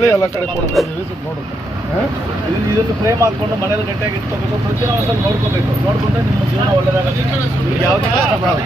ಹೇಳಿ ಎಲ್ಲ ಕಡೆ ಕೊಡ್ತಾ ಇದೀವಿ ಸ್ವಲ್ಪ ನೋಡು ಹಾಂ ಇದನ್ನ ಇದನ್ನು ಫ್ರೇಮ್ ಹಾಕೊಂಡು ಮನೇಲಿ ಗಟ್ಟಿಯಾಗಿ ಇಟ್ಕೋಬೇಕು ಪ್ರತಿದಿನ ಒಂದ್ಸಲ ನೋಡ್ಕೋಬೇಕು ನೋಡ್ಕೊಂಡ್ರೆ ನಿಮ್ಮ ಜೀವನ ಒಳ್ಳೆದಾಗುತ್ತೆ ನಿಮ್ಗೆ ಯಾವುದೇ ಕಷ್ಟ ಬರಲ್ಲ.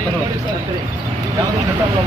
ಯಾವುದೇ ಕಷ್ಟ ಬರಲ್ಲ.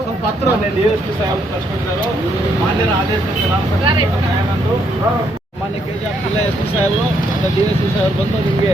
ಸ್ವಲ್ಪ ಹತ್ರ ಡಿ ಎಸ್ ಪಿ ಸಾಹೇಬ್ ಕಳ್ಸ್ಕೊಂಡಿದ್ದಾರೆ ಮಾನ್ಯರ ಆದೇಶದಂತೆ ನಾನು ನ್ಯಾಯಾನಂದು ಮಾನ್ಯ K G Abdulla S P ಸಾಹೇಬರು, ಮತ್ತು ಡಿ ಎಸ್ ಪಿ ಸಾಹೇಬರು ಬಂದು ನಿಮಗೆ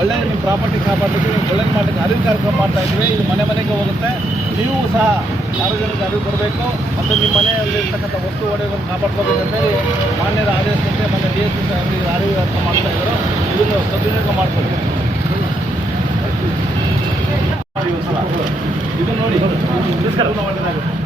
ಒಳ್ಳೆಯ ನಿಮ್ಮ ಪ್ರಾಪರ್ಟಿ ಕಾಪಾಡಲಿಕ್ಕೆ ಒಳ್ಳೆಯ ಮಾಡಲಿಕ್ಕೆ ಅರಿವು ಕಾರ್ಯಕ್ರಮ ಮಾಡ್ತಾ ಇದ್ದೀವಿ. ಇದು ಮನೆ ಮನೆಗೆ ಹೋಗುತ್ತೆ. ನೀವು ಸಹ ಸಾರ್ವಜನಿಕ ಅರಿವು ಕೊಡಬೇಕು. ಮತ್ತು ನಿಮ್ಮ ಮನೆಯಲ್ಲಿರ್ತಕ್ಕಂಥ ವಸ್ತು ಒಡೆಯನ್ನು ಕಾಪಾಡ್ಕೋಬೇಕಂತೇಳಿ ಮಾನ್ಯರ ಆದೇಶದಂತೆ ಮತ್ತು ಡಿ ಎಸ್ ಪಿ ಸಾಹೇಬರಿಗೆ ಅರಿವು ಕಾರ್ಯಕ್ರಮ ಮಾಡ್ತಾ ಇದ್ದರು. ಇದನ್ನು ಸದ್ವಿನಿಯೋಗ ಮಾಡ್ಕೊಳ್ಳಿ ಮಾಡಿ ಒಂದು ಇದು ನೋಡಿ ಒಳ್ಳೆಯದಾಗುತ್ತೆ ನೋಡಿ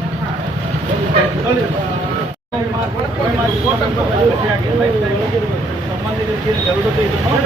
ಸಂಬಂಧಿಕರಿಗೆ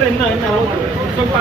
ಇನ್ನ ಸ್ವಲ್ಪ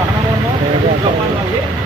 ಹಣವನ್ನು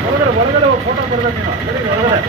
ಹೊರಗಡೆ ಹೊರಗಡೆ ಫೋಟೋ ತರಬೇಕು ಹೊರಗಡೆ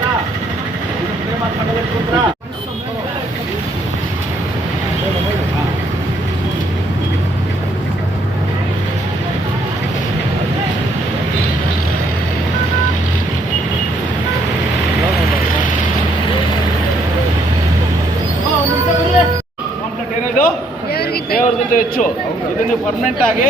ದೇವರಿಗಿಂತ ಹೆಚ್ಚು. ಇದು ನೀವು ಪರ್ಮನೆಂಟ್ ಆಗಿ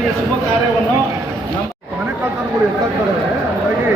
ನೀವು ಶುಭ ಕಾರ್ಯವನ್ನು ನಮ್ಮ ಮನೆ ಕಳ್ತನಗಳು ಹೆಚ್ಚಾಗ್ತಾರೆ ಹಾಗಾಗಿ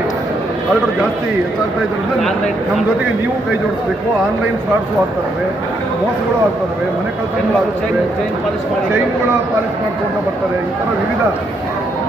ಆರ್ಡರ್ ಜಾಸ್ತಿ ಹೆಚ್ಚಾಗ್ತಾ ಇದ್ರಿಂದ ನಮ್ಮ ಜೊತೆಗೆ ನೀವು ಕೈ ಜೋಡಿಸ್ಬೇಕು. ಆನ್ಲೈನ್ ಫ್ರಾಡ್ಸು ಆಗ್ತಾ ಇದಾವೆ ಮೋಸಗಳು ಆಗ್ತಾ ಇದಾವೆ ಮನೆ ಕಳ್ತನಗಳು ಚೈನ್ಗಳ ಪಾಲಿಸ್ ಮಾಡ್ಕೊಂಡು ಬರ್ತಾರೆ. ಈ ಥರ ವಿವಿಧ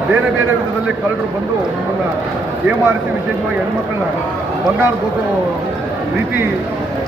ಬೇರೆ ಬೇರೆ ವಿಧದಲ್ಲಿ ಕಳ್ಳರು ಬಂದು ನಮ್ಮನ್ನು ಏಮಾರಿಸಿ ವಿಶೇಷವಾಗಿ ಹೆಣ್ಮಕ್ಳನ್ನ ಬಂಗಾರ ದೋಸೋ ರೀತಿ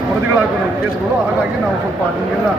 ವರದಿಗಳಾಗಿರೋ ಕೇಸ್ಗಳು. ಹಾಗಾಗಿ ನಾವು ಸ್ವಲ್ಪ ನಿಮಗೆಲ್ಲ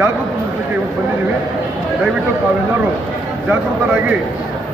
ಜಾಗೃತಿ ಮೂಡಿಸಲಿಕ್ಕೆ ಇವತ್ತು ಬಂದಿದ್ದೀವಿ. ದಯವಿಟ್ಟು ತಾವೆಲ್ಲರೂ ಜಾಗೃತರಾಗಿ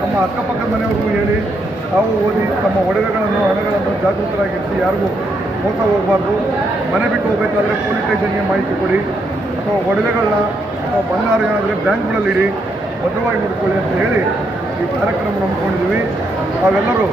ನಮ್ಮ ಅಕ್ಕಪಕ್ಕದ ಮನೆಯವ್ರಿಗೂ ಹೇಳಿ, ತಾವು ಓದಿ ತಮ್ಮ ಒಡವೆಗಳನ್ನು, ಹಣಗಳನ್ನು ಜಾಗೃತರಾಗಿರಿಸಿ, ಯಾರಿಗೂ ಮೋಸ ಹೋಗಬಾರ್ದು. ಮನೆ ಬಿಟ್ಟು ಹೋಗಬೇಕಾದ್ರೆ ಪೊಲೀಸ್ ಸ್ಟೇಷನ್ಗೆ ಮಾಹಿತಿ ಕೊಡಿ, ಅಥವಾ ಒಡವೆಗಳನ್ನ, ಅಥವಾ ಬಂಗಾರ ಏನಾದರೆ ಬ್ಯಾಂಕ್ಗಳಲ್ಲಿ ಇಡಿ, ಭದ್ರವಾಗಿ ಮುಡ್ಕೊಳ್ಳಿ ಅಂತ ಹೇಳಿ ಈ ಕಾರ್ಯಕ್ರಮ ನಂಬ್ಕೊಂಡಿದ್ದೀವಿ ತಾವೆಲ್ಲರೂ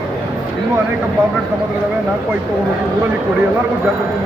ಇನ್ನೂ ಅನೇಕ ಪಾಂಪ್ಲೆಟ್ ಸಮಾಜಗಳಿವೆ ನಾಲ್ಕು ಐದು ತೊಗೊಂಡು ಊರಲ್ಲಿ ಕೊಡಿ. ಎಲ್ಲರಿಗೂ ಜಾಗೃತಿ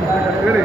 ಹೇಳಿ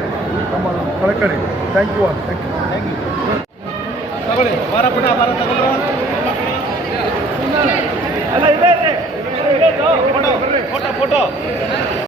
ನಮ್ಮ ಕಳಕಳಿ. Thank you all thank you ವಾರ ತಗೊಳ್ಳು